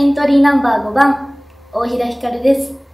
エントリーナンバー5番大平ひかるです。